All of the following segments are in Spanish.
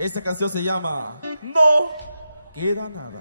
Esta canción se llama No Queda Nada.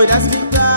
horas guitarras.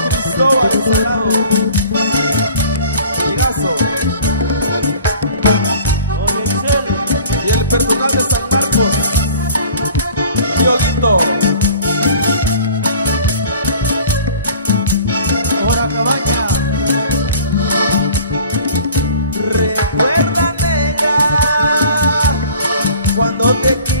Father.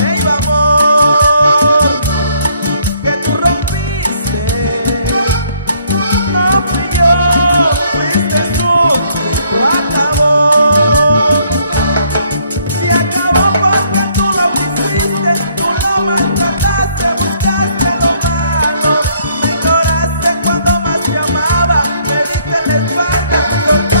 Thank you.